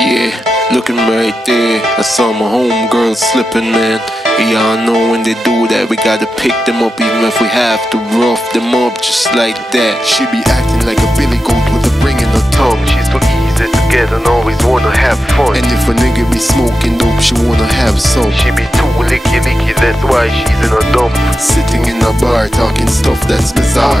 Yeah, looking right there. I saw my homegirl slipping, man. Y'all know when they do that, we gotta pick them up, even if we have to rough them up just like that. She be acting like a billy goat with a ring in her tongue. She's so easy to get and always wanna have fun. And if a nigga be smoking dope, she wanna have some. She be too licky licky, that's why she's in a dump. Sitting in a bar talking stuff that's bizarre. How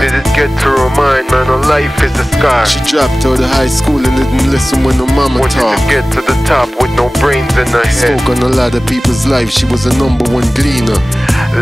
did it get to her mind, man? Her life is a scar. She dropped out of high school and didn't listen when her mama Wanted talk. to get to the top with no brains in her head. Spoke on a lot of people's life, she was a number one gleaner.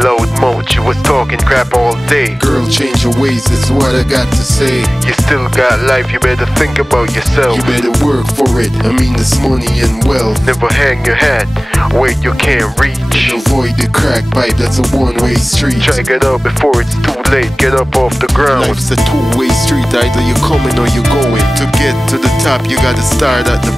Loud mouth, she was talking crap all day. Girl, change your ways, that's what I got to say. You still got life, you better think about yourself. You better work for it, I mean this money and wealth. Never hang your hat where you can't reach. Avoid the crack pipe, that's a one-way street. Try get up before it's too late. Get up off the ground. Life's a two-way street, either you're coming or you're going. To get to the top, you gotta start at the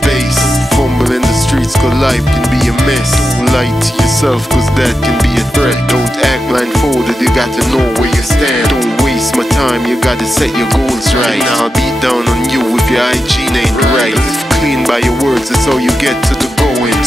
base. Fumble in the streets, cause life can be a mess. Lie to yourself, cause that can be a threat. Don't act blindfolded, you gotta know where you stand. Don't waste my time, you gotta set your goals right. And I'll beat down on you if your hygiene ain't right. If clean by your words, that's how you get to the.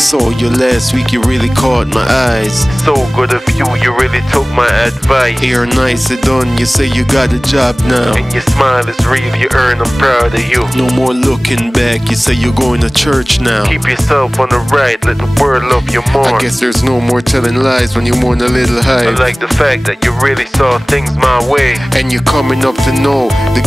Saw you last week, you really caught my eyes. So good of you, you really took my advice. Hair nicely done, you say you got a job now. And your smile is real, you earn, I'm proud of you. No more looking back, you say you're going to church now. Keep yourself on the right, let the world love you more. I guess there's no more telling lies when you're want a little high. I like the fact that you really saw things my way. And you're coming up to know the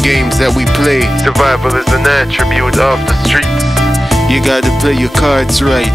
games that we play. Survival is an attribute of the streets. You gotta play your cards right.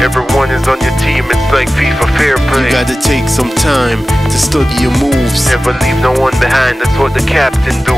Everyone is on your team, it's like FIFA fair play. You gotta take some time to study your moves. Never leave no one behind, that's what the captain do.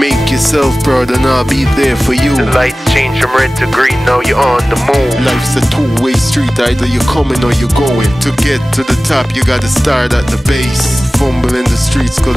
Make yourself proud and I'll be there for you. The lights change from red to green, now you're on the move. Life's a two-way street, either you're coming or you're going. To get to the top, you gotta start at the base. Fumble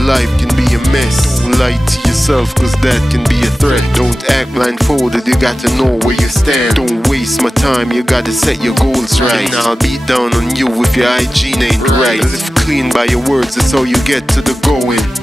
life can be a mess. Don't Lie to yourself, cause that can be a threat. Don't act blindfolded, you got to know where you stand. Don't waste my time, you gotta set your goals right. And I'll beat down on you if your hygiene ain't right. Live clean by your words, that's how you get to the going.